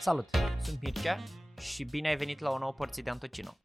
Salut, sunt Mircea și bine ai venit la o nouă porție de Antocino.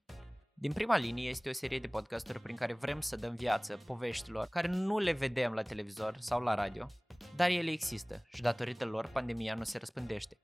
Din prima linie este o serie de podcasturi prin care vrem să dăm viață poveștilor care nu le vedem la televizor sau la radio, dar ele există și datorită lor pandemia nu se răspândește.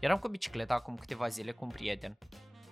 Eram cu bicicleta acum câteva zile cu un prieten.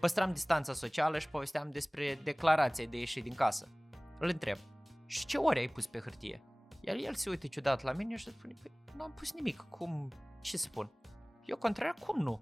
Păstram distanța socială și povesteam despre declarația de ieșit din casă. Îl întreb, și ce ori ai pus pe hârtie? Iar el se uită ciudat la mine și spune, păi, nu am pus nimic, cum, ce să spun? Eu contrar, cum nu?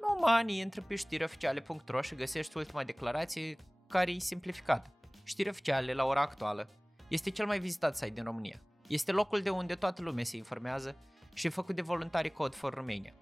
Nu, mani, intră pe știrioficiale.ro și găsești ultima declarație care e simplificată. Știri oficiale la ora actuală este cel mai vizitat site din România. Este locul de unde toată lumea se informează și e făcut de voluntarii Code for Romania.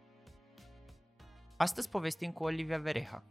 Astăzi povestim cu Olivia Vereha,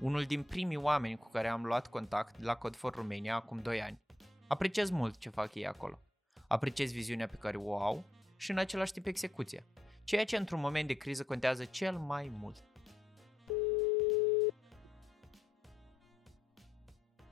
unul din primii oameni cu care am luat contact la Code for Romania acum 2 ani. Apreciez mult ce fac ei acolo. Apreciez viziunea pe care o au și în același timp execuția, ceea ce într-un moment de criză contează cel mai mult.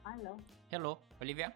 Alo, Hello, Olivia?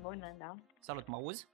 bună, da. Salut, mă auzi?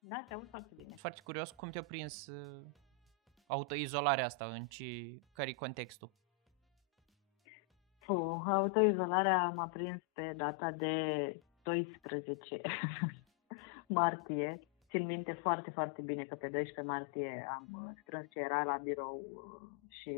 Da, te aud foarte bine. Sunt foarte curios cum te-a prins uh, autoizolarea asta, în ce, care e contextul? Puh, autoizolarea m-a prins pe data de 12 martie. Țin minte foarte, foarte bine că pe 12 martie am uh, strâns ce era la birou uh, și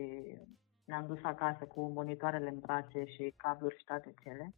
ne-am dus acasă cu monitoarele în brațe și cabluri și toate cele.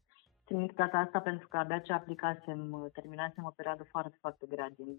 Țin minte data asta pentru că abia ce aplicasem, uh, terminasem o perioadă foarte, foarte grea din,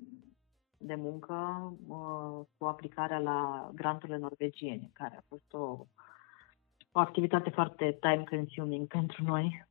de muncă uh, cu aplicarea la granturile norvegiene, care a fost o, o activitate foarte time consuming pentru noi, uh,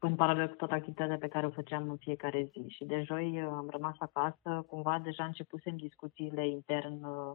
în paralel cu toată activitatea pe care o făceam în fiecare zi. Și de joi uh, am rămas acasă, cumva deja începusem discuțiile intern uh,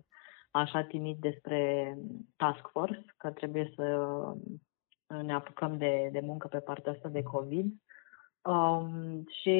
așa timid despre task force, că trebuie să ne apucăm de, de muncă pe partea asta de COVID. Um, și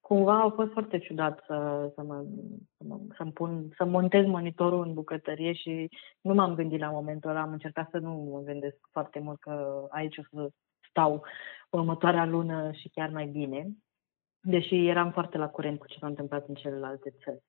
cumva a fost foarte ciudat să, să mă, să mă, să-mi pun, să montez monitorul în bucătărie și nu m-am gândit la momentul ăla, am încercat să nu mă gândesc foarte mult că aici o să stau următoarea lună și chiar mai bine, deși eram foarte la curent cu ce s-a întâmplat în celelalte țări.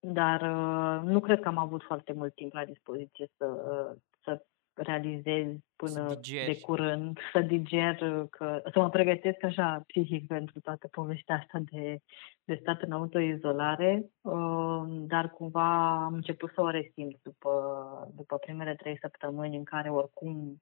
Dar uh, nu cred că am avut foarte mult timp la dispoziție să, uh, să realizez până Să digeri. de curând, să diger, uh, că, să mă pregătesc așa psihic pentru toată povestea asta de, de stat în autoizolare, uh, dar cumva am început să o resimt după, după primele trei săptămâni în care oricum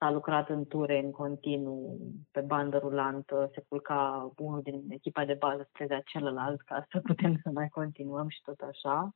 s-a lucrat în ture în continuu, pe bandă rulantă, se culca unul din echipa de bază spre celălalt ca să putem să mai continuăm și tot așa.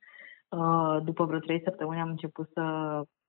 Uh, După vreo trei săptămâni am început să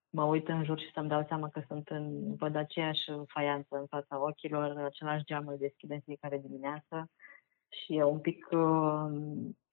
mă uit în jur și să-mi dau seama că sunt în, văd aceeași faianță în fața ochilor, același geam îl deschid în fiecare dimineață și e un pic, uh,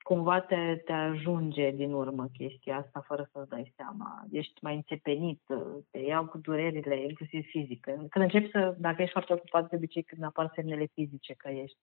cumva te, te ajunge din urmă chestia asta fără să-ți dai seama. Ești mai înțepenit, uh, te iau cu durerile, inclusiv fizică. Când începi să, dacă ești foarte ocupat, de obicei când apar semnele fizice că ești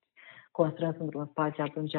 constrâns într-un spațiu, atunci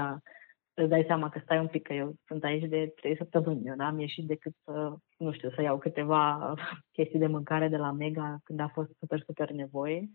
îți dai seama că stai un pic, că eu sunt aici de trei săptămâni, eu n-am ieșit decât să, nu știu, să iau câteva chestii de mâncare de la Mega când a fost super, super nevoie.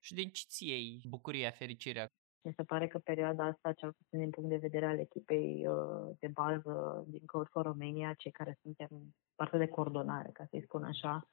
Și de ce ți iei bucuria, fericirea? Mi se pare că perioada asta, cel puțin din punct de vedere al echipei uh, de bază din Code for Romania, cei care suntem parte de coordonare, ca să-i spun așa,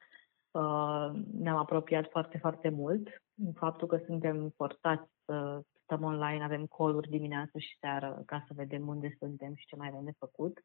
uh, ne-am apropiat foarte, foarte mult. Faptul că suntem forțați să stăm online, avem call-uri dimineață și seară ca să vedem unde suntem și ce mai avem de făcut,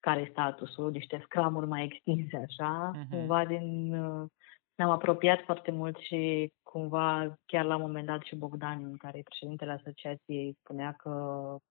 care e statusul, niște scramuri mai extinse așa, Mhm. cumva din... uh, ne-am apropiat foarte mult și cumva chiar la un moment dat și Bogdan, care e președintele asociației, spunea că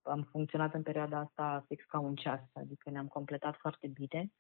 am funcționat în perioada asta fix ca un ceas, adică ne-am completat foarte bine.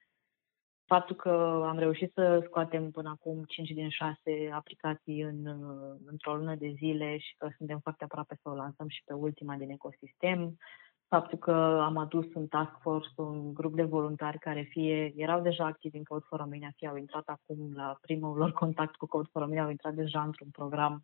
Faptul că am reușit să scoatem până acum 5 din 6 aplicații în, uh, într-o lună de zile și că suntem foarte aproape să o lansăm și pe ultima din ecosistem, faptul că am adus în task force un grup de voluntari care fie erau deja activi în Code for Romania, fie au intrat acum la primul lor contact cu Code for Romania, au intrat deja într-un program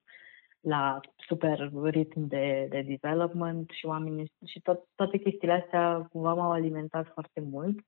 la super ritm de, de development și oamenii și tot, toate chestiile astea cumva m-au alimentat foarte mult.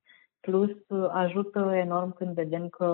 Plus ajută enorm când vedem că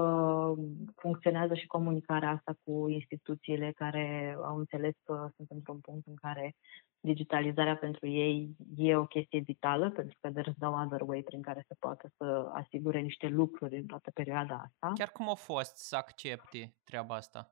funcționează și comunicarea asta cu instituțiile care au înțeles că sunt într-un punct în care digitalizarea pentru ei e o chestie vitală, pentru că there's no other way prin care se poate să asigure niște lucruri în toată perioada asta. Chiar cum a fost să accepte treaba asta?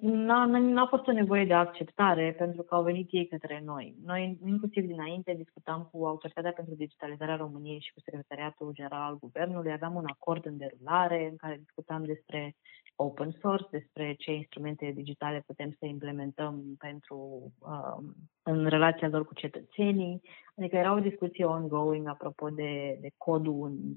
N-a, n-a fost o nevoie de acceptare pentru că au venit ei către noi. Noi, inclusiv dinainte, discutam cu Autoritatea pentru Digitalizarea României și cu Secretariatul General al Guvernului. Aveam un acord în derulare în care discutam despre open source, despre ce instrumente digitale putem să implementăm pentru uh, în relația lor cu cetățenii. Adică era o discuție ongoing apropo de, de codul în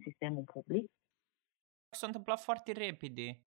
sistemul public. S-a întâmplat foarte repede.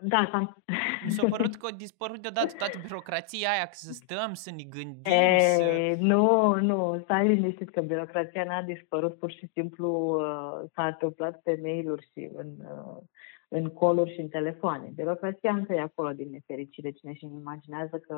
Da, s-a... Mi s-a părut că a dispărut deodată toată birocrația aia, că să stăm, să ne gândim, e, să... Nu, nu, stai liniștit că birocrația n-a dispărut, pur și simplu uh, s-a întâmplat pe mail-uri și în, uh, în coluri și în telefoane. Birocrația încă e acolo din nefericire. Cine și imaginează că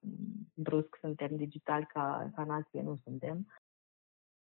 mm, brusc suntem digitali ca, ca nație, nu suntem.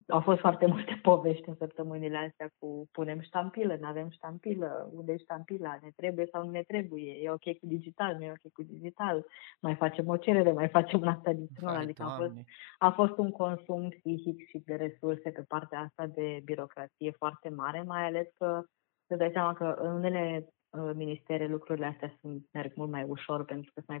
Au fost foarte multe povești în săptămânile astea cu punem ștampilă, nu avem ștampilă, unde e ștampila, ne trebuie sau nu ne trebuie, e ok cu digital, nu e ok cu digital, mai facem o cerere, mai facem un act adițional, adică a fost, a fost un consum psihic și de resurse pe partea asta de birocrație foarte mare, mai ales că să dai seama că în unele uh, ministere lucrurile astea sunt, merg mult mai ușor pentru că sunt mai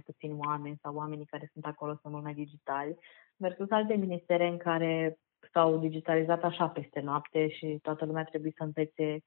puțini oameni sau oamenii care sunt acolo sunt mult mai digitali, versus alte ministere în care s-au digitalizat așa peste noapte și toată lumea trebuie să învețe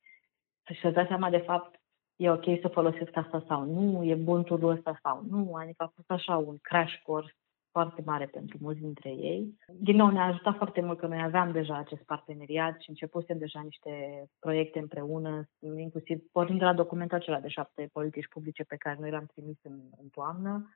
să-și dea seama de fapt e ok să folosesc asta sau nu, e bun tool ăsta sau nu, adică a fost așa un crash course foarte mare pentru mulți dintre ei. Din nou, ne-a ajutat foarte mult că noi aveam deja acest parteneriat și începusem deja niște proiecte împreună, inclusiv pornind de la documentul acela de șapte politici publice pe care noi l-am trimis în, în toamnă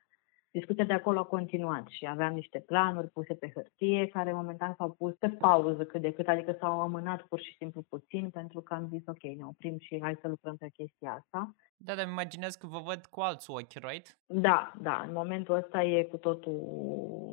discuția de acolo a continuat și aveam niște planuri puse pe hârtie care momentan s-au pus pe pauză cât de cât, adică s-au amânat pur și simplu puțin pentru că am zis ok, ne oprim și hai să lucrăm pe chestia asta. Da, dar imaginez că vă văd cu alți ochi, right? Da, da, în momentul ăsta e cu totul,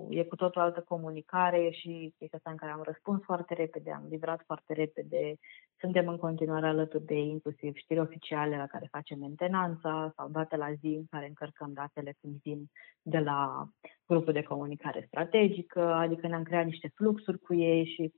e cu totul altă comunicare, e și chestia asta în care am răspuns foarte repede, am livrat foarte repede, suntem în continuare alături de inclusiv știri oficiale la care facem mentenanța sau date la zi în care încărcăm datele când vin de la grupul de comunicare strategică, adică ne-am creat niște fluxuri cu ei și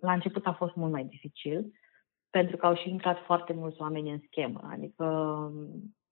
la început a fost mult mai dificil pentru că au și intrat foarte mulți oameni în schemă. Adică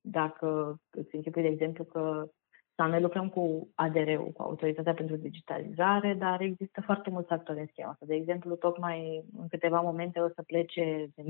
dacă îți închipui, de exemplu, că sau noi lucrăm cu ADR-ul, cu Autoritatea pentru Digitalizare, dar există foarte mulți actori în schema asta. De exemplu, tocmai în câteva momente o să plece de,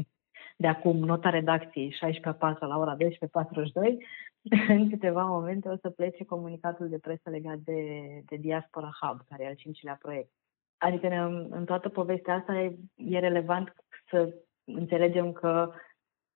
de acum nota redacției 16 4 la ora 12.42, în câteva momente o să plece comunicatul de presă legat de, de Diaspora Hub, care e al cincilea proiect. Adică în, în toată povestea asta e, e relevant să înțelegem că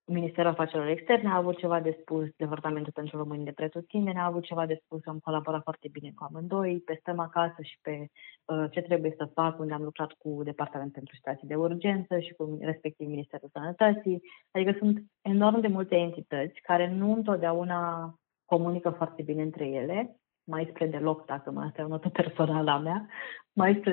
Ministerul Afacerilor Externe a avut ceva de spus, Departamentul pentru Români de Pretutindeni a avut ceva de spus, am colaborat foarte bine cu amândoi, pe stăm acasă și pe uh, ce trebuie să fac, unde am lucrat cu Departamentul pentru Situații de Urgență și cu respectiv Ministerul Sănătății. Adică sunt enorm de multe entități care nu întotdeauna comunică foarte bine între ele, mai spre deloc, dacă mă asta e o notă personală a mea, mai spre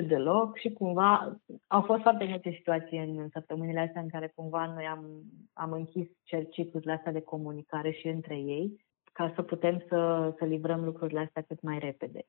deloc și cumva au fost foarte multe situații în săptămânile astea în care cumva noi am, am închis ciclurile astea de comunicare și între ei ca să putem să, să livrăm lucrurile astea cât mai repede.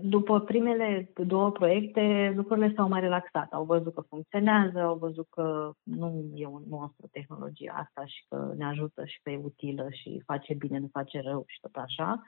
După primele două proiecte, lucrurile s-au mai relaxat. Au văzut că funcționează, au văzut că nu e un monstru tehnologia asta și că ne ajută și că e utilă și face bine, nu face rău și tot așa.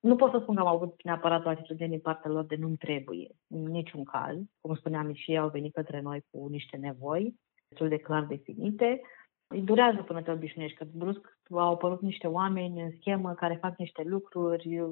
Nu pot să spun că am avut neapărat o atitudine din partea lor de nu-mi trebuie, în niciun caz. Cum spuneam, și ei au venit către noi cu niște nevoi destul de clar definite. Îi durează până te obișnuiești, că brusc au apărut niște oameni în schemă care fac niște lucruri,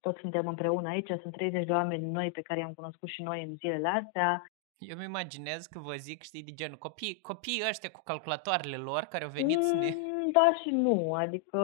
toți suntem împreună aici, sunt 30 de oameni noi pe care i-am cunoscut și noi în zilele astea. Eu mi imaginez că vă zic, știi, de genul copii, copiii ăștia cu calculatoarele lor care au venit mm, să ne... Mm, da și nu, adică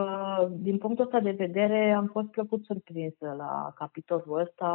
din punctul ăsta de vedere am fost plăcut surprinsă la capitolul ăsta,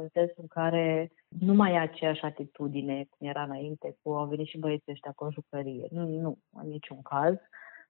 în sensul în care nu mai e aceeași atitudine cum era înainte, cu au venit și băieții ăștia cu o jucărie. Nu, nu, în niciun caz.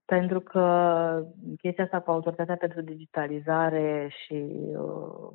Pentru că chestia asta cu autoritatea pentru digitalizare și uh,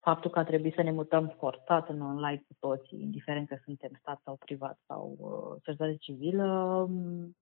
faptul că a trebuit să ne mutăm forțat în online cu toții, indiferent că suntem stat sau privat sau uh, societate civilă, um,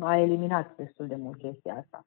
a eliminat destul de mult chestia asta.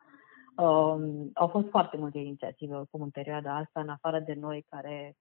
Um, au fost foarte multe inițiative oricum în perioada asta, în afară de noi care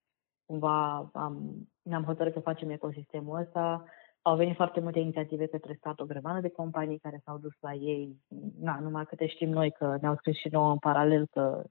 cumva am, ne-am hotărât că facem ecosistemul ăsta, au venit foarte multe inițiative către stat, o grămadă de companii care s-au dus la ei, na, numai câte știm noi că ne-au scris și nouă în paralel că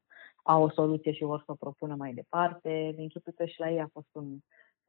au o soluție și vor să o propună mai departe. Din că și la ei a fost un,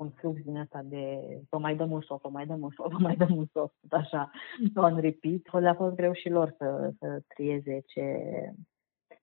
un flux din ăsta de vă mai dăm un soft, vă mai dăm un soft, vă mai dăm un soft, așa, on repeat. Le-a fost greu și lor să, să trieze ce,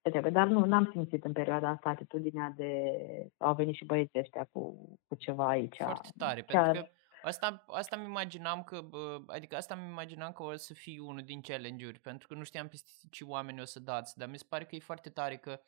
ce trebuie. Dar nu, n-am simțit în perioada asta atitudinea de au venit și băieții ăștia cu, cu ceva aici. Foarte tare, Chiar... pentru că Asta, asta mi imaginam că, adică asta mi imaginam că o să fie unul din challenge-uri, pentru că nu știam peste ce oameni o să dați, dar mi se pare că e foarte tare că,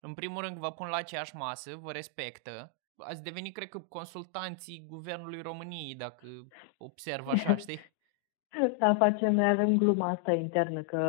în primul rând, vă pun la aceeași masă, vă respectă, ați devenit, cred că, consultanții Guvernului României, dacă observ așa, știi? Da, facem, noi avem gluma asta internă, că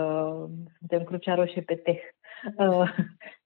suntem crucea roșie pe teh.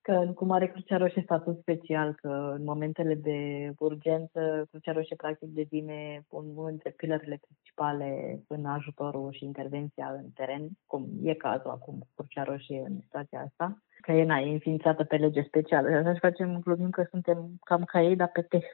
că cu Mare Crucea Roșie statut special, că în momentele de urgență Crucea Roșie practic devine unul dintre pilările principale în ajutorul și intervenția în teren, cum e cazul acum cu Crucea Roșie în situația asta, că e, na, e înființată pe lege specială. Așa facem glumim că suntem cam ca ei, dar pe teh.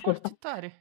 Foarte tare!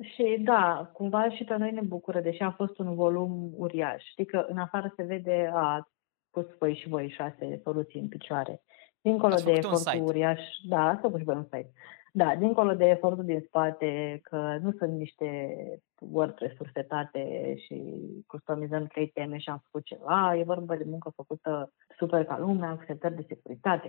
Și da, cumva și pe noi ne bucură, deși a fost un volum uriaș. Știi că în afară se vede, a pus voi și voi șase soluții în picioare. Dincolo Ați de efortul uriaș, da, asta și un site. Da, dincolo de efortul din spate, că nu sunt niște WordPress-uri setate și customizăm trei teme și am făcut ceva, e vorba de muncă făcută super ca lumea, cu setări de securitate,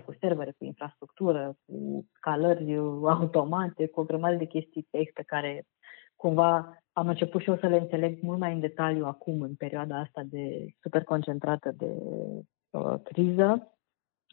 cu servere, cu infrastructură, cu scalări automate, cu o grămadă de chestii text pe care cumva am început și eu să le înțeleg mult mai în detaliu acum, în perioada asta de super concentrată de uh, criză.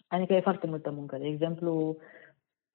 Adică e foarte multă muncă. De exemplu, uh,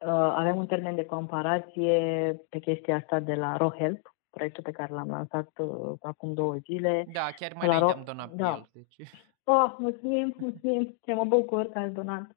avem un termen de comparație pe chestia asta de la RoHelp, proiectul pe care l-am lansat uh, acum două zile. Da, chiar mai înainte am donat da. el. Deci... Oh, mulțumim, mulțumim, ce mă bucur că ați donat.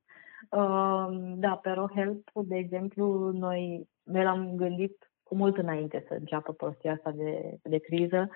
Uh, da, pe RoHelp, de exemplu, noi, noi l-am gândit cu mult înainte să înceapă prostia asta de, de criză.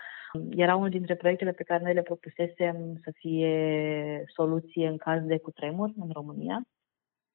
Era unul dintre proiectele pe care noi le propusesem să fie soluție în caz de cutremur în România,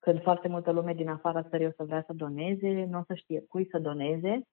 când foarte multă lume din afara țării o să vrea să doneze, nu o să știe cui să doneze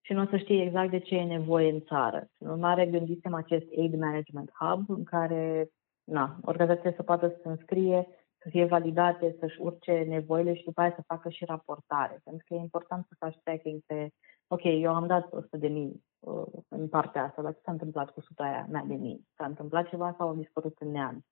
și nu o să știe exact de ce e nevoie în țară. În urmare, gândisem acest Aid Management Hub în care na, organizația să poată să se înscrie, să fie validate, să-și urce nevoile și după aia să facă și raportare. Pentru că e important să faci tracking pe ok, eu am dat 100 de mii uh, în partea asta, dar ce s-a întâmplat cu 100 aia mea de mii? S-a întâmplat ceva sau au dispărut în neam?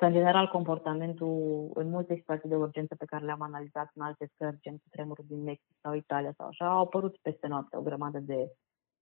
Că, în general, comportamentul în multe situații de urgență pe care le-am analizat în alte țări, gen cu tremurul din Mexic sau Italia sau așa, au apărut peste noapte o grămadă de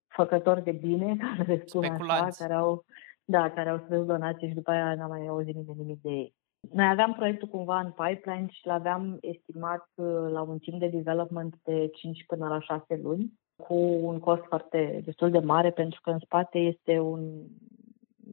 făcători de bine, care le spun așa, care au, da, care au strâns donații și după aia n-am mai auzit nimeni nimic de ei. Noi aveam proiectul cumva în pipeline și l-aveam estimat uh, la un timp de development de 5 până la 6 luni cu un cost foarte destul de mare, pentru că în spate este un,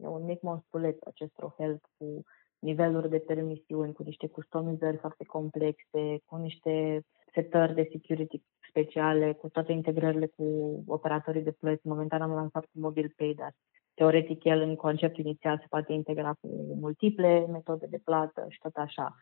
un mic monstruleț acest RoHelp cu niveluri de permisiuni, cu niște customizări foarte complexe, cu niște setări de security speciale, cu toate integrările cu operatorii de plăți. Momentan am lansat cu Mobile Pay, dar teoretic el în concept inițial se poate integra cu multiple metode de plată și tot așa.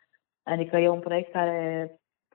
Adică e un proiect care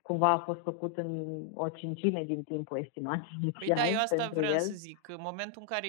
cumva a fost făcut în o cincime din timpul estimat. Păi da, eu asta vreau el. să zic. În momentul în care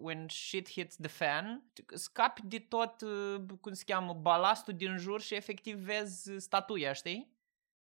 when shit hits the fan, scapi de tot, uh, cum se cheamă, balastul din jur și efectiv vezi statuia, știi?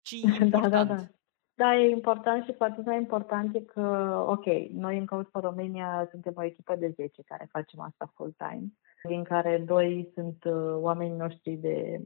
Ce e important. da, da, da. Da, e important și poate mai important e că, ok, noi în Căut pe România suntem o echipă de 10 care facem asta full-time, din care doi sunt uh, oamenii noștri de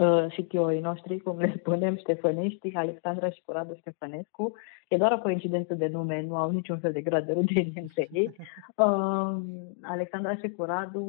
uh, CTO-ii noștri, cum le spunem, Ștefănești, Alexandra și Coradu Ștefănescu. E doar o coincidență de nume, nu au niciun fel de grad de rudenie între ei. Uh, Alexandra și Coradu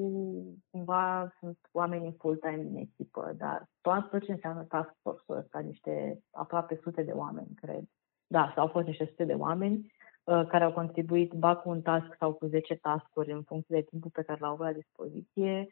cumva sunt oameni full-time din echipă, dar tot ce înseamnă task force-ul ăsta, niște aproape sute de oameni, cred. Da, sau au fost niște sute de oameni uh, care au contribuit ba cu un task sau cu 10 task-uri în funcție de timpul pe care l-au avut la dispoziție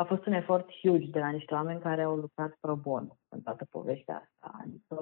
a fost un efort huge de la niște oameni care au lucrat pro bono în toată povestea asta. Adică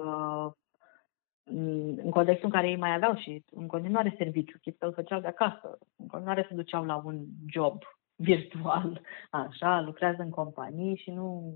mm, în contextul în care ei mai aveau și în continuare serviciu, chit că îl făceau de acasă, în continuare se duceau la un job virtual, așa, lucrează în companii și nu,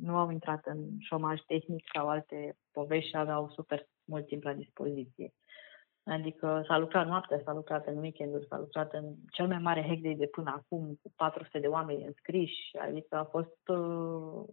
nu au intrat în șomaj tehnic sau alte povești și aveau super mult timp la dispoziție. Adică s-a lucrat noaptea, s-a lucrat în weekend s-a lucrat în cel mai mare hack day de până acum, cu 400 de oameni înscriși, adică a fost uh,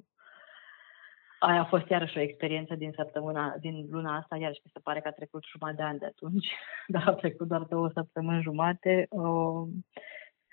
aia a fost iarăși o experiență din săptămâna, din luna asta, iarăși mi se pare că a trecut jumătate de ani de atunci, dar a trecut doar două săptămâni jumate. Uh,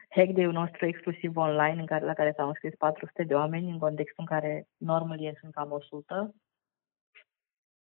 hack day-ul nostru exclusiv online, în care, la care s-au înscris 400 de oameni, în contextul în care normul sunt cam 100.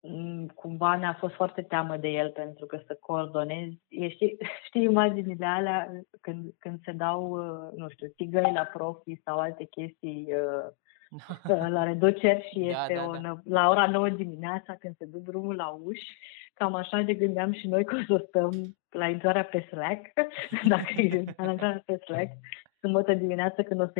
Mm, cumva ne-a fost foarte teamă de el pentru că să coordonezi. Știi, știi imaginile alea când, când se dau, uh, nu știu, tigăi la profi sau alte chestii uh, la reduceri și da, este da, da, da. la ora 9 dimineața când se dă drumul la uși cam așa de gândeam și noi că o să stăm la intrarea pe Slack, dacă e la intrarea pe Slack, sâmbătă dimineață când o să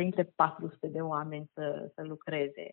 intre 400 de oameni să, să lucreze.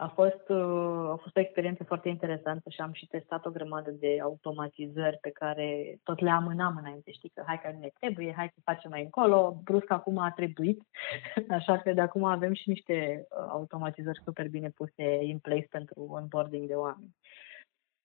A fost, uh, a fost o experiență foarte interesantă și am și testat o grămadă de automatizări pe care tot le amânam înainte. Știi că hai că nu ne trebuie, hai să facem mai încolo, brusc acum a trebuit. Așa că de acum avem și niște uh, automatizări super bine puse in place pentru onboarding de oameni.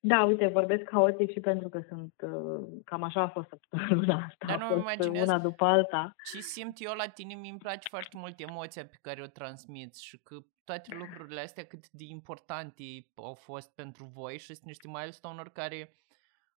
Da, uite, vorbesc haotic și pentru că sunt, uh, cam așa a fost luna asta, Dar nu a fost imaginez una după alta. Și simt eu la tine, mi-mi place foarte mult emoția pe care o transmiți și că toate lucrurile astea cât de importante au fost pentru voi și sunt niște milestone-uri care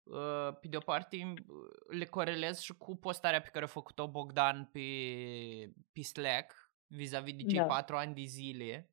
uh, pe de o parte le corelez și cu postarea pe care a făcut-o Bogdan pe, pe Slack vis-a-vis de cei da. patru ani de zile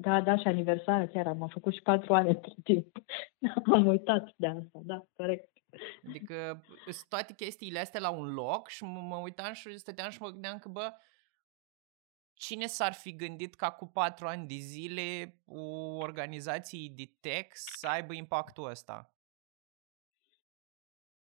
da, da, și aniversarea chiar am făcut și patru ani între timp. am uitat de asta, da, corect. Adică sunt toate chestiile astea la un loc și mă, mă uitam și stăteam și mă gândeam că, bă, cine s-ar fi gândit ca cu patru ani de zile o organizație de tech să aibă impactul ăsta?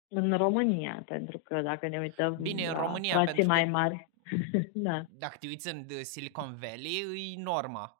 În România, pentru că dacă ne uităm Bine, în România, pentru mai mari. da. Dacă te uiți în Silicon Valley, e norma.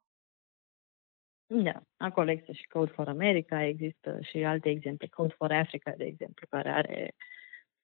Da, acolo există și Code for America, există și alte exemple, Code for Africa, de exemplu, care are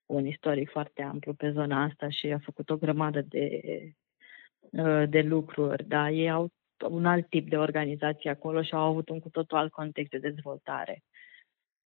un istoric foarte amplu pe zona asta și a făcut o grămadă de, uh, de lucruri, dar ei au un alt tip de organizație acolo și au avut un cu totul alt context de dezvoltare.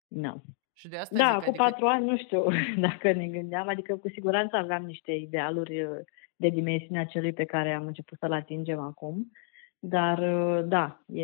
No. Și de asta da, zic, cu adică... patru ani nu știu dacă ne gândeam, adică cu siguranță aveam niște idealuri uh, de dimensiunea celui pe care am început să-l atingem acum. Dar, uh, da, e,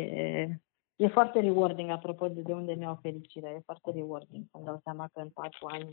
e foarte rewarding, apropo de, de unde ne iau fericirea, e foarte rewarding să-mi dau seama că în patru ani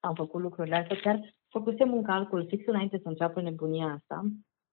am făcut lucrurile astea. Chiar făcusem un calcul fix înainte să înceapă nebunia asta.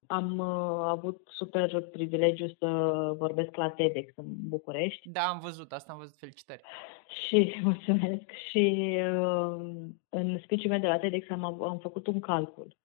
Am uh, avut super privilegiu să vorbesc la TEDx în București. Da, am văzut, asta am văzut, felicitări. Și, mulțumesc, și uh, în speech meu de la TEDx am, am făcut un calcul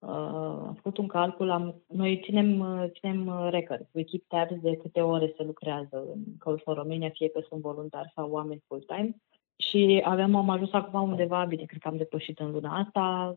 am făcut un calcul, am, noi ținem, ținem record, we keep tabs de câte ore se lucrează în Code for Romania, fie că sunt voluntari sau oameni full-time. Și aveam, am ajuns acum undeva, bine, cred că am depășit în luna asta,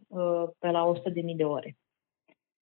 pe la 100.000 de ore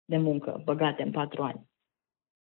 de muncă băgate în patru ani.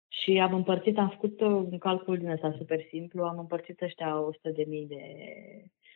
Și am împărțit, am făcut un calcul din ăsta super simplu, am împărțit ăștia 100.000 de,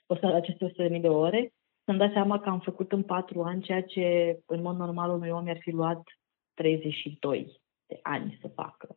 100, aceste 100.000 de ore să-mi dau seama că am făcut în patru ani ceea ce în mod normal unui om ar fi luat 32 de ani să facă.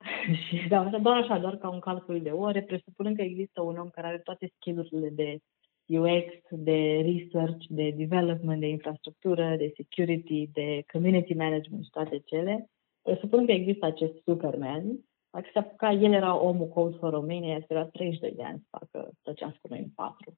și da, doar așa, doar ca un calcul de ore, presupunând că există un om care are toate skillurile de UX, de research, de development, de infrastructură, de security, de community management și toate cele, presupun că există acest Superman, dacă se apuca, el era omul Code for Romania, a durat 32 de ani să facă tot ce am spus noi în patru.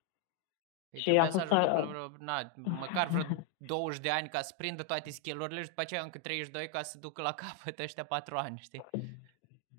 Deci și a fost... Să vreo, na, măcar vreo 20 de ani ca să prindă toate skill-urile și după aceea încă 32 ca să ducă la capăt ăștia 4 ani, știi?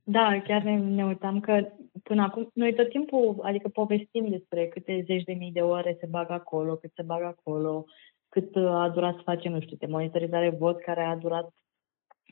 Da, chiar ne, ne uitam că până acum, noi tot timpul, adică povestim despre câte zeci de mii de ore se bagă acolo, cât se bagă acolo, cât a durat să facem, nu știu, de monitorizare vot care a durat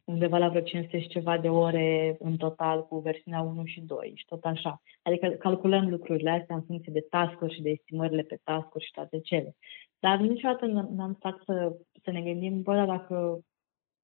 undeva la vreo 500 și ceva de ore în total cu versiunea 1 și 2 și tot așa. Adică calculăm lucrurile astea în funcție de task și de estimările pe task și toate cele. Dar niciodată n-am stat să, să ne gândim, bă, dacă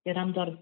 eram doar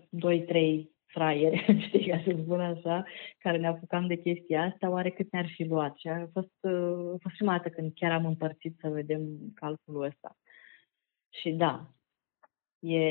2-3 fraiere, știi, ca să spun așa, care ne apucam de chestia asta, oare cât ne-ar fi luat? Și a fost, uh, a fost prima dată când chiar am împărțit să vedem calculul ăsta. Și da, e...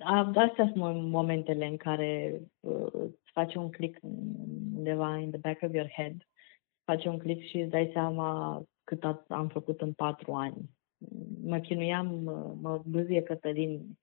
Astea sunt momentele în care uh, îți face un click undeva in the back of your head, face un click și îți dai seama cât am făcut în patru ani. Mă chinuiam, mă bâzie Cătălin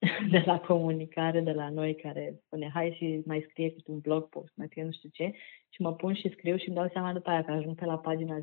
de la comunicare, de la noi, care spune hai și mai scrie cu un blog post, mai scrie nu știu ce, și mă pun și scriu și îmi dau seama după aia că ajung pe la pagina 10-11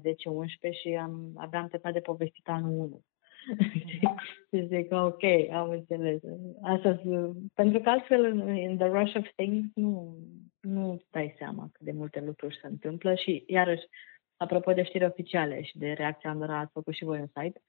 și am, abia am terminat de povestit anul 1. și zic, ok, am înțeles. Asta, pentru că altfel, in the rush of things, nu, nu dai seama cât de multe lucruri se întâmplă și, iarăși, apropo de știri oficiale și de reacția în ați făcut și voi un site,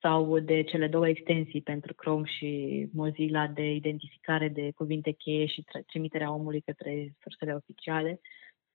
sau de cele două extensii pentru Chrome și Mozilla de identificare de cuvinte cheie și trimiterea omului către sursele oficiale.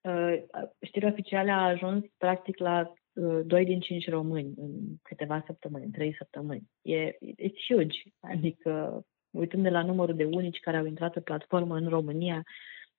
Uh, știrea oficiale a ajuns practic la uh, 2 din 5 români în câteva săptămâni, în 3 săptămâni. E it's huge. Adică, uitând de la numărul de unici care au intrat pe platformă în România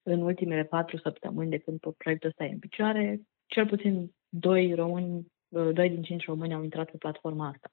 în ultimele 4 săptămâni de când proiectul ăsta e în picioare, cel puțin 2 români, 2 uh, din 5 români au intrat pe platforma asta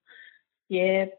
e,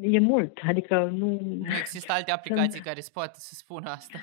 e mult. Adică nu... Nu există alte aplicații sunt, care se poate să spună asta.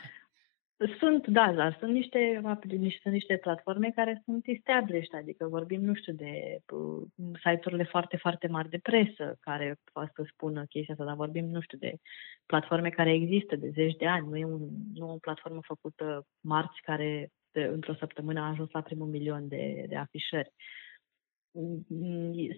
Sunt, da, dar sunt niște, niște, niște platforme care sunt established, adică vorbim, nu știu, de uh, site-urile foarte, foarte mari de presă care poate să spună chestia asta, dar vorbim, nu știu, de platforme care există de zeci de ani, nu e un, nu o platformă făcută marți care de, într-o săptămână a ajuns la primul milion de, de afișări. Uh,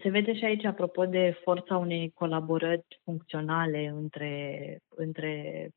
se vede și aici, apropo de forța unei colaborări funcționale între, între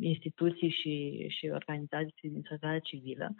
instituții și, și organizații din societatea civilă.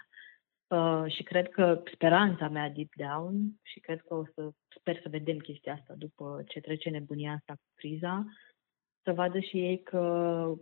Uh, și cred că speranța mea deep down și cred că o să sper să vedem chestia asta după ce trece nebunia asta cu criza, să vadă și ei că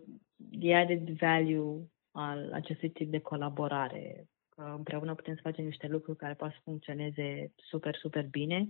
the added value al acestui tip de colaborare că împreună putem să facem niște lucruri care pot să funcționeze super, super bine.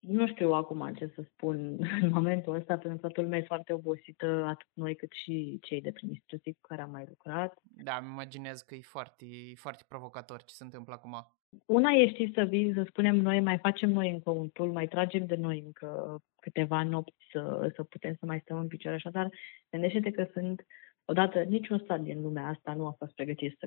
Nu știu acum ce să spun în momentul ăsta, pentru că toată lumea e foarte obosită, atât noi cât și cei de prin instituții cu care am mai lucrat. Da, îmi imaginez că e foarte, foarte provocator ce se întâmplă acum. Una e, știi, să vii, să spunem noi, mai facem noi încă un tool, mai tragem de noi încă câteva nopți să, să putem să mai stăm în picioare așa, dar gândește-te că sunt uh, Odată, niciun stat din lumea asta nu a fost pregătit să se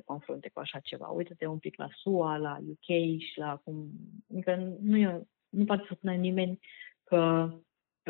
confrunte cu așa ceva. Uite-te un pic la SUA, la UK și la cum... Încă nu, e, nu poate să spună nimeni că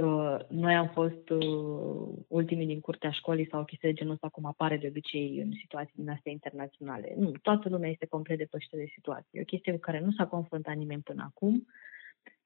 uh, noi am fost uh, ultimii din curtea școlii sau chestii de genul ăsta cum apare de obicei în situații din astea internaționale. Nu, toată lumea este complet depășită de situație. E o chestie cu care nu s-a confruntat nimeni până acum,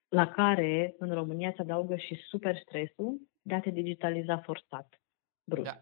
la care în România se adaugă și super stresul de a te digitaliza forțat, brusc. Da.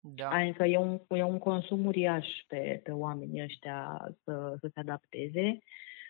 Da. Adică e un, e un consum uriaș pe, pe oamenii ăștia să, să se adapteze.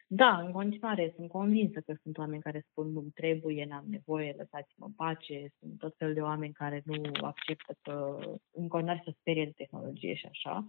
Da, în continuare, sunt convinsă că sunt oameni care spun nu trebuie, n-am nevoie, lăsați-mă în pace. Sunt tot fel de oameni care nu acceptă că în continuare să sperie de tehnologie și așa.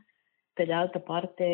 Pe de altă parte,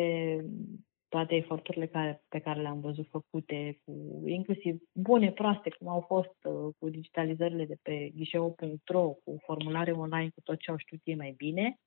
toate eforturile care, pe care le-am văzut făcute, cu inclusiv bune, proaste, cum au fost uh, cu digitalizările de pe ghișeu.ro, cu formulare online, cu tot ce au știut ei mai bine,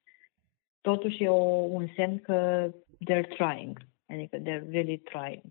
totuși e o, un semn că they're trying, adică they're really trying.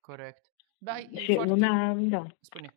Corect. Da, e și foarte... lumea, da. Spune.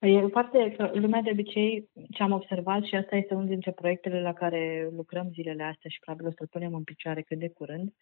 E foarte că lumea de obicei, ce am observat și asta este unul dintre proiectele la care lucrăm zilele astea și probabil o să-l punem în picioare cât de curând,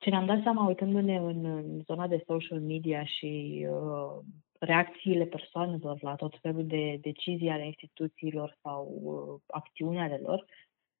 ce ne-am dat seama uitându-ne în, în zona de social media și uh, reacțiile persoanelor la tot felul de decizii ale instituțiilor sau uh, acțiuni ale lor,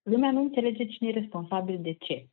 lumea nu înțelege cine e responsabil de ce.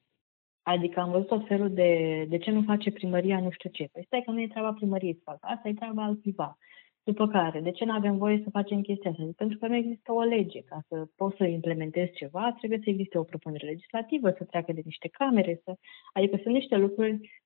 Adică am văzut tot felul de de ce nu face primăria nu știu ce. Păi stai că nu e treaba primăriei să facă, asta e treaba altcuiva. După care, de ce nu avem voie să facem chestia asta? Pentru că nu există o lege. Ca să poți să implementezi ceva, trebuie să existe o propunere legislativă, să treacă de niște camere, să... adică sunt niște lucruri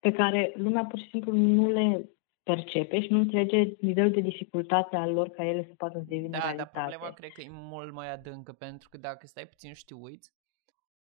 pe care lumea pur și simplu nu le percepe și nu înțelege nivelul de dificultate al lor ca ele să poată să devină da, realitate. Da, dar problema cred că e mult mai adâncă, pentru că dacă stai puțin și te uiți,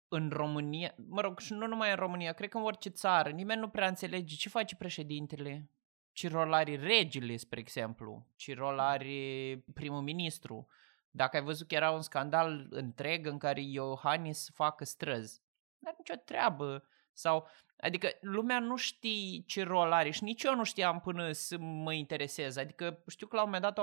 în România, mă rog, și nu numai în România, cred că în orice țară, nimeni nu prea înțelege ce face președintele, ce rol are regele, spre exemplu, ce rol are primul ministru, Dacă ai văzut că era un scandal întreg în care Iohannis facă străzi, nu are nicio treabă. Sau, adică lumea nu știe ce rol are și nici eu nu știam până să mă interesez. Adică știu că la un moment dat a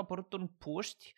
apărut un puști,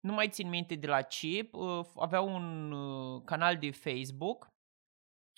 nu mai țin minte de la ce, uh, avea un uh, canal de Facebook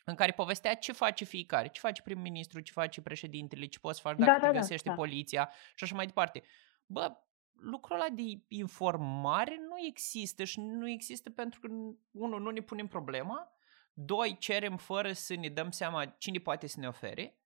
în care povestea ce face fiecare, ce face prim-ministru, ce face președintele, ce poți face dacă da, te da, da găsește da, poliția și așa mai departe. Bă, lucrul ăla de informare nu există și nu există pentru că, unul, nu ne punem problema, doi, cerem fără să ne dăm seama cine poate să ne ofere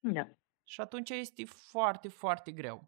da. și atunci este foarte, foarte greu.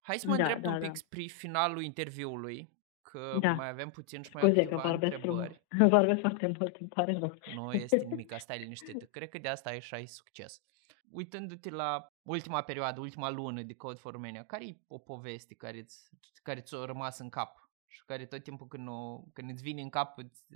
Hai să mă da, întreb da, un pic da. spre finalul interviului, că da. mai avem puțin și mai Scuze că vorbesc întrebări. Frum. vorbesc foarte mult, îmi pare rău. Nu este nimic, asta e liniștit. Cred că de asta ai și ai succes. Uitându-te la ultima perioadă, ultima lună de Code for Romania, care e o poveste care, ți, care ți-a rămas în cap și care tot timpul când, o, când îți vine în cap îți,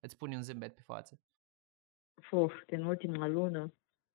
îți pune un zâmbet pe față? Uf, din ultima lună,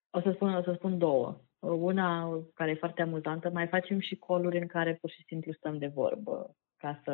o să spun, o să spun două. Una care e foarte amuzantă, mai facem și coluri în care pur și simplu stăm de vorbă ca să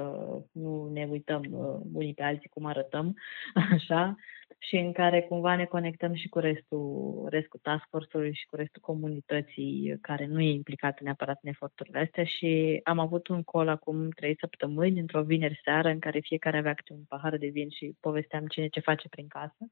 nu ne uităm uh, unii pe alții cum arătăm, așa, și în care cumva ne conectăm și cu restul, restul task force-ului și cu restul comunității care nu e implicat neapărat în eforturile astea și am avut un call acum trei săptămâni, într-o vineri seară, în care fiecare avea câte un pahar de vin și povesteam cine ce face prin casă.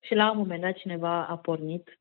Și la un moment dat cineva a pornit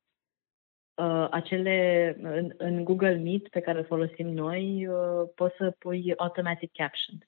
uh, acele, în, în Google Meet pe care îl folosim noi, uh, poți să pui automatic captions.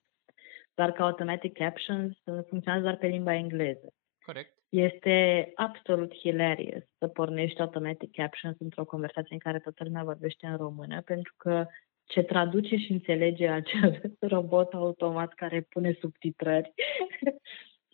Doar că automatic captions uh, funcționează doar pe limba engleză. Corect. Este absolut hilarious să pornești automatic captions într-o conversație în care toată lumea vorbește în română, pentru că ce traduce și înțelege acel robot automat care pune subtitrări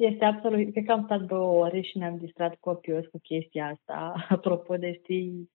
este absolut, cred că am stat două ore și ne-am distrat copios cu chestia asta. Apropo de, știi,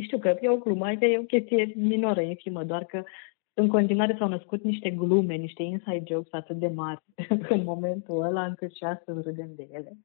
știu că e o glumă, adică e o chestie minoră, infimă, doar că în continuare s-au născut niște glume, niște inside jokes atât de mari în momentul ăla, încât și astăzi râdem de ele.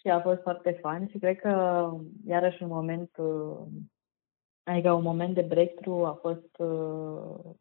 Și a fost foarte fun și cred că iarăși un moment, adică un moment de breakthrough a fost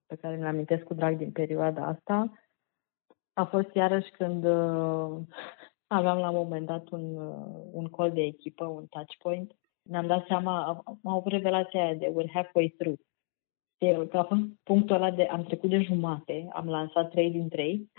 pe care ne amintesc cu drag din perioada asta, a fost iarăși când uh, aveam la un moment dat un, uh, un call de echipă, un touch point. Ne-am dat seama, am avut revelația aia de we're halfway through. De, că a fost punctul ăla de am trecut de jumate, am lansat 3 din 3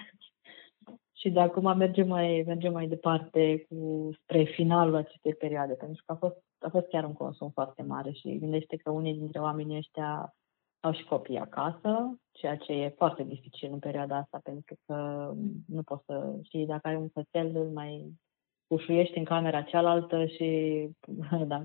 și de acum mergem mai, mergem mai departe cu, spre finalul acestei perioade, pentru că a fost, a fost chiar un consum foarte mare și gândește că unii dintre oamenii ăștia au și copii acasă, ceea ce e foarte dificil în perioada asta, pentru că nu poți să știi dacă ai un cățel, îl mai ușuiești în camera cealaltă și da.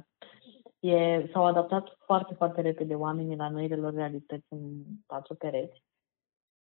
E, s-au adaptat foarte, foarte repede oamenii la noile lor realități în patru pereți,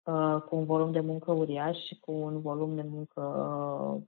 uh, cu un volum de muncă uriaș și cu un volum de muncă uh,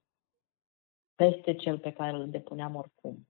peste cel pe care îl depuneam oricum.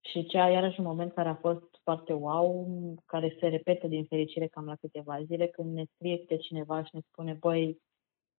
Și cea iarăși un moment care a fost foarte wow, care se repetă din fericire cam la câteva zile, când ne scrie câte cineva și ne spune, băi,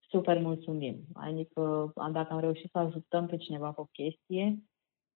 super mulțumim. Adică dacă am reușit să ajutăm pe cineva cu o chestie,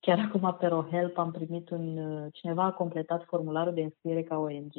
chiar acum pe RoHelp am primit un, cineva a completat formularul de înscriere ca ONG,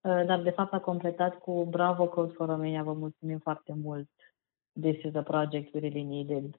dar de fapt a completat cu Bravo Code for Romania, vă mulțumim foarte mult. This is a project we really needed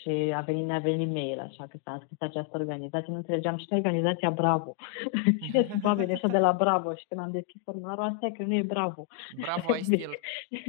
și a venit, ne-a venit mail, așa că s-a înscris această organizație. Nu înțelegeam și organizația Bravo. Cine sunt oamenii ăștia de la Bravo? Și când am deschis formularul, asta e că nu e Bravo. Bravo ai stil.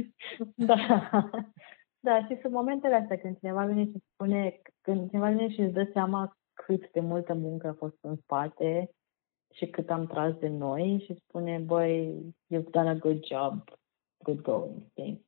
da. Da, și sunt momentele astea când cineva vine și spune, când cineva vine și îți dă seama cât de multă muncă a fost în spate și cât am tras de noi și spune, băi, you've done a good job, good going, okay?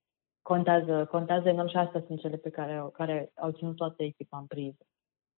Contează, contează enorm și astea sunt cele pe care, care au ținut toată echipa în priză.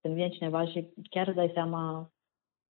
Când vine cineva și chiar îți dai seama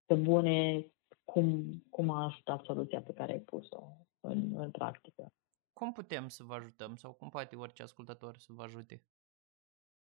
pe bune cum, cum a ajutat soluția pe care ai pus-o în, în practică. Cum putem să vă ajutăm sau cum poate orice ascultător să vă ajute?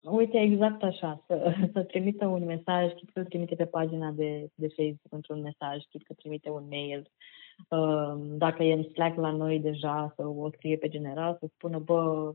Uite, exact așa, să, să trimită un mesaj, chit că îl trimite pe pagina de, de Facebook într-un mesaj, chit că trimite un mail, Ehm, dacă e în Slack la noi deja, să o scrie pe general, să spună, bă,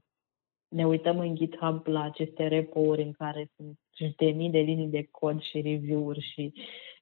ne uităm în GitHub la aceste repo-uri în care sunt de mii de linii de cod și review-uri și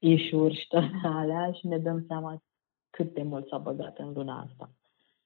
issue-uri și toate alea și ne dăm seama cât de mult s-a băgat în luna asta.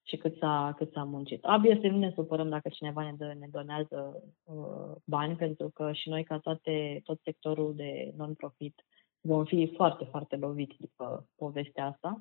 și cât s-a, cât s-a muncit. Obviously nu ne supărăm dacă cineva ne, dă, ne donează uh, bani, pentru că și noi, ca toate, tot sectorul de non-profit, vom fi foarte, foarte loviți după povestea asta.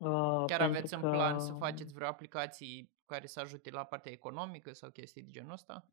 Uh, Chiar aveți că... în plan să faceți vreo aplicații care să ajute la partea economică sau chestii de genul ăsta?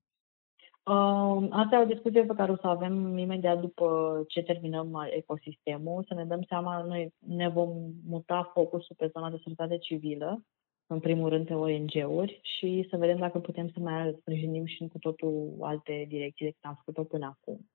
Uh, asta e o discuție pe care o să avem imediat după ce terminăm ecosistemul, să ne dăm seama, noi ne vom muta focusul pe zona de societate civilă, în primul rând pe ONG-uri și să vedem dacă putem să mai sprijinim și cu totul alte direcții decât am făcut-o până acum.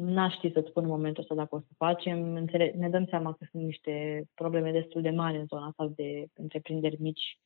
N-aș ști să-ți spun în momentul ăsta dacă o să facem. Înțele- ne dăm seama că sunt niște probleme destul de mari în zona asta de întreprinderi mici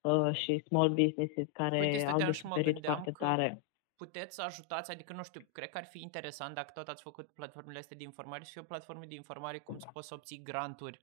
uh, și small businesses care Uite, au de suferit foarte tare. Puteți să ajutați, adică nu știu, cred că ar fi interesant dacă tot ați făcut platformele astea de informare să fie o platformă de informare cum să poți să obții granturi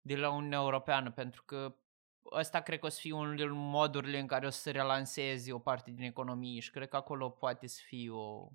de la Uniunea Europeană, pentru că ăsta cred că o să fie unul din modurile în care o să se relanseze o parte din economie și cred că acolo poate să fie o,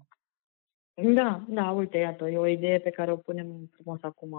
da, da, uite, iată, e o idee pe care o punem frumos acum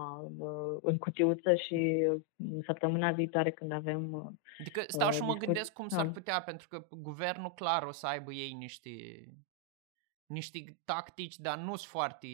în cutiuță și săptămâna viitoare când avem... Uh, adică stau și mă gândesc cum s-ar da. putea, pentru că guvernul clar o să aibă ei niște, niște tactici, dar nu sunt foarte,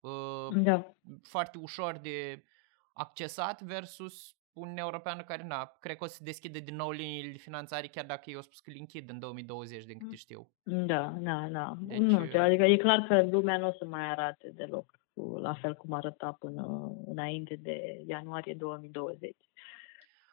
uh, da. foarte ușor de accesat versus Uniunea Europeană care, na, cred că o să deschide din nou liniile de finanțare, chiar dacă ei au spus că le închid în 2020, din câte știu. Da, da, da. Deci, nu știu, adică e clar că lumea nu o să mai arate deloc la fel cum arăta până înainte de ianuarie 2020.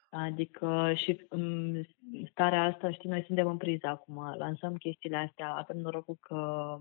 Adică și în starea asta, știi, noi suntem în priză acum, lansăm chestiile astea, avem norocul că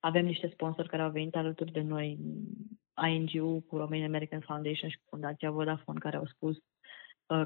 avem niște sponsori care au venit alături de noi, ING-ul cu Romanian American Foundation și cu Fundația Vodafone, care au spus Uh,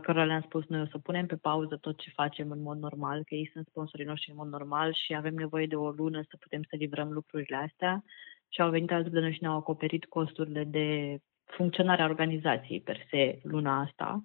cărora le-am spus noi o să punem pe pauză tot ce facem în mod normal, că ei sunt sponsorii noștri în mod normal și avem nevoie de o lună să putem să livrăm lucrurile astea și au venit alături de noi și ne-au acoperit costurile de funcționare a organizației per se luna asta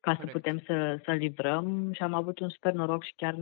ca Correct. să putem să, să livrăm și am avut un super noroc și chiar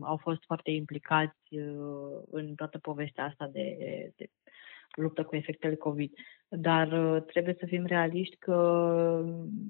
au fost foarte implicați uh, în toată povestea asta de, de luptă cu efectele COVID. Dar uh, trebuie să fim realiști că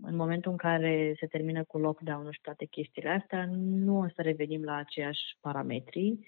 în momentul în care se termină cu lockdown-ul și toate chestiile astea, nu o să revenim la aceiași parametri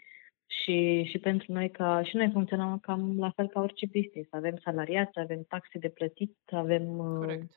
și, și pentru noi, ca și noi funcționăm cam la fel ca orice business. Avem salariați, avem taxe de plătit, avem uh, Corect.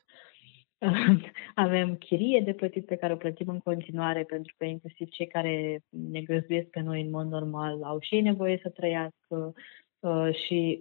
avem chirie de plătit pe care o plătim în continuare, pentru că inclusiv cei care ne găzduiesc pe noi în mod normal au și ei nevoie să trăiască uh, și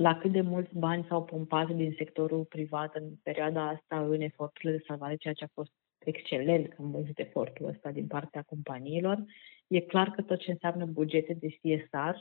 la cât de mulți bani s-au pompat din sectorul privat în perioada asta în eforturile de salvare, ceea ce a fost excelent că am văzut efortul ăsta din partea companiilor. E clar că tot ce înseamnă bugete de CSR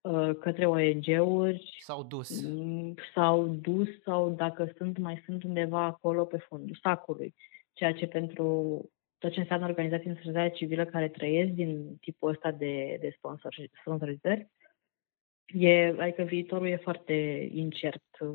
uh, către ONG-uri s-au dus. Mm, s-au dus sau dacă sunt, mai sunt undeva acolo pe fundul sacului. Ceea ce pentru tot ce înseamnă organizații în societatea civilă care trăiesc din tipul ăsta de, de sponsorizări, E, adică viitorul e foarte incert uh,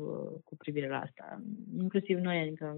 cu privire la asta. Inclusiv noi, adică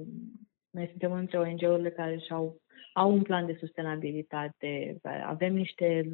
noi suntem între ONG-urile care și-au au un plan de sustenabilitate, avem niște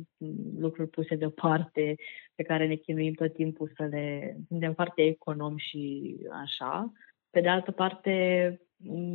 lucruri puse deoparte pe care ne chinuim tot timpul să le... Suntem foarte economi și așa. Pe de altă parte,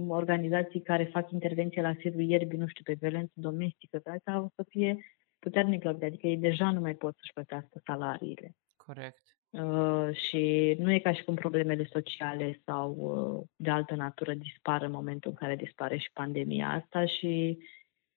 organizații care fac intervenție la sirul ierbii, nu știu, pe violență domestică, asta o să fie puternic loc, adică ei deja nu mai pot să-și plătească salariile. Corect. Uh, și nu e ca și cum problemele sociale sau uh, de altă natură dispar în momentul în care dispare și pandemia asta și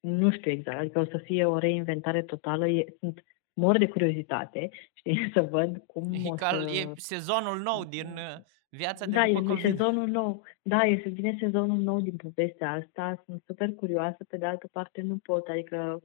nu știu exact, adică o să fie o reinventare totală. E, sunt mor de curiozitate, știi, să văd cum e, o să... e sezonul nou din uh, viața de Da, după e COVID. sezonul nou. Da, este vine sezonul nou din povestea asta. Sunt super curioasă, pe de altă parte nu pot, adică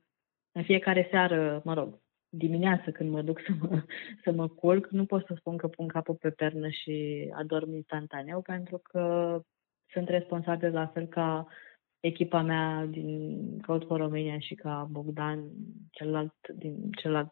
în fiecare seară, mă rog, dimineață când mă duc să mă, să mă culc, nu pot să spun că pun capul pe pernă și adorm instantaneu, pentru că sunt responsabil la fel ca echipa mea din Code for Romania și ca Bogdan, celălalt, din celălalt,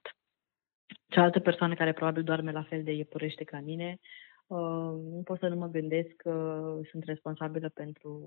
cealaltă persoană care probabil doarme la fel de iepurește ca mine. Uh, nu pot să nu mă gândesc că sunt responsabilă pentru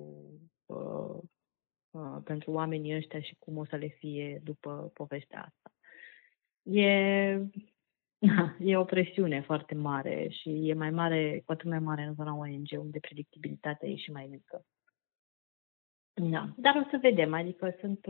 uh, uh, pentru oamenii ăștia și cum o să le fie după povestea asta e, e o presiune foarte mare și e mai mare, cu atât mai mare în zona ONG, unde predictibilitatea e și mai mică. Da, dar o să vedem, adică sunt,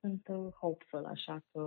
sunt hopeful, așa că,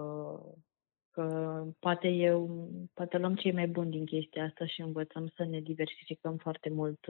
că poate eu, poate luăm cei mai buni din chestia asta și învățăm să ne diversificăm foarte mult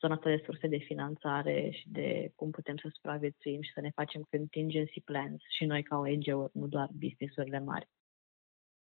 zona asta de surse de finanțare și de cum putem să supraviețuim și să ne facem contingency plans și noi ca ONG-uri, nu doar business-urile mari.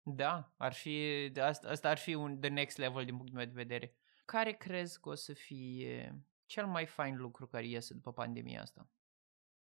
Da, ar fi, asta, asta ar fi un the next level din punctul meu de vedere. Care crezi că o să fie cel mai fain lucru care iese după pandemia asta?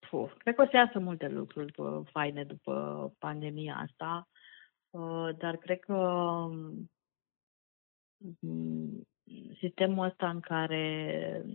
Puh, cred că o să iasă multe lucruri faine după pandemia asta, uh, dar cred că mm, sistemul ăsta în care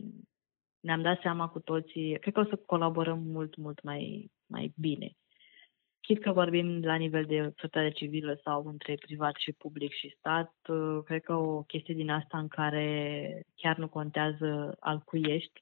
ne-am dat seama cu toții, cred că o să colaborăm mult, mult mai, mai bine. Chit că vorbim la nivel de societate civilă sau între privat și public și stat, cred că o chestie din asta în care chiar nu contează al cui ești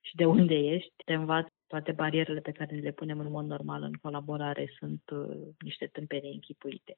și de unde ești, te învață toate barierele pe care le punem în mod normal în colaborare sunt uh, niște tâmpenii închipuite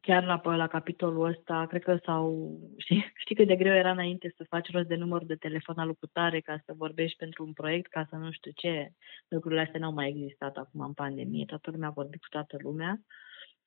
chiar la, la capitolul ăsta, cred că sau știi, știi cât de greu era înainte să faci rost de număr de telefon alocutare ca să vorbești pentru un proiect, ca să nu știu ce. Lucrurile astea n-au mai existat acum în pandemie. Toată lumea a vorbit cu toată lumea,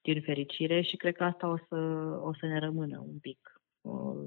din fericire, și cred că asta o să, o să ne rămână un pic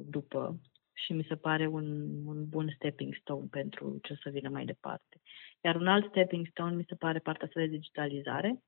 după și mi se pare un, un bun stepping stone pentru ce o să vină mai departe. Iar un alt stepping stone mi se pare partea asta de digitalizare,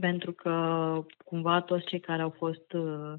pentru că cumva toți cei care au fost uh,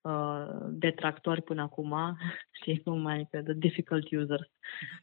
uh, detractori până acum, știi cum mai că the difficult users,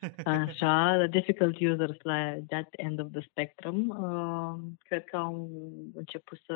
așa, the difficult users la that end of the spectrum, uh, cred că au început să,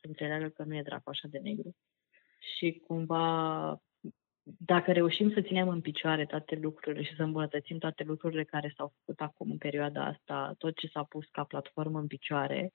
să înțeleagă că nu e dracu așa de negru. Și cumva dacă reușim să ținem în picioare toate lucrurile și să îmbunătățim toate lucrurile care s-au făcut acum în perioada asta, tot ce s-a pus ca platformă în picioare,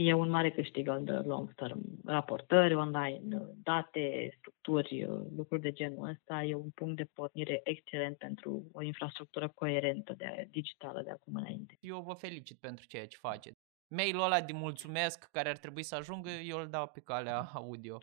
e un mare câștig on the long term. Raportări online, date, structuri, lucruri de genul ăsta e un punct de pornire excelent pentru o infrastructură coerentă de digitală de acum înainte. Eu vă felicit pentru ceea ce faceți. Mailul ăla de mulțumesc care ar trebui să ajungă, eu îl dau pe calea audio.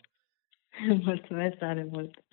Mulțumesc tare mult.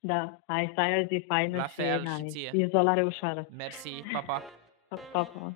Da, hai să ai o zi faină La și, fel și ție. izolare ușoară. Mersi, pa, pa. Pa, pa,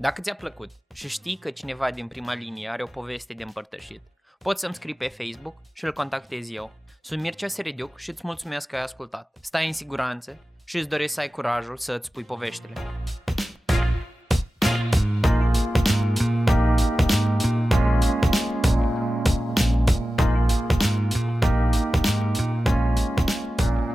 Dacă ți-a plăcut și știi că cineva din prima linie are o poveste de împărtășit, poți să-mi scrii pe Facebook și îl contactez eu. Sunt Mircea Serediuc și îți mulțumesc că ai ascultat. Stai în siguranță și îți doresc să ai curajul să îți spui poveștile.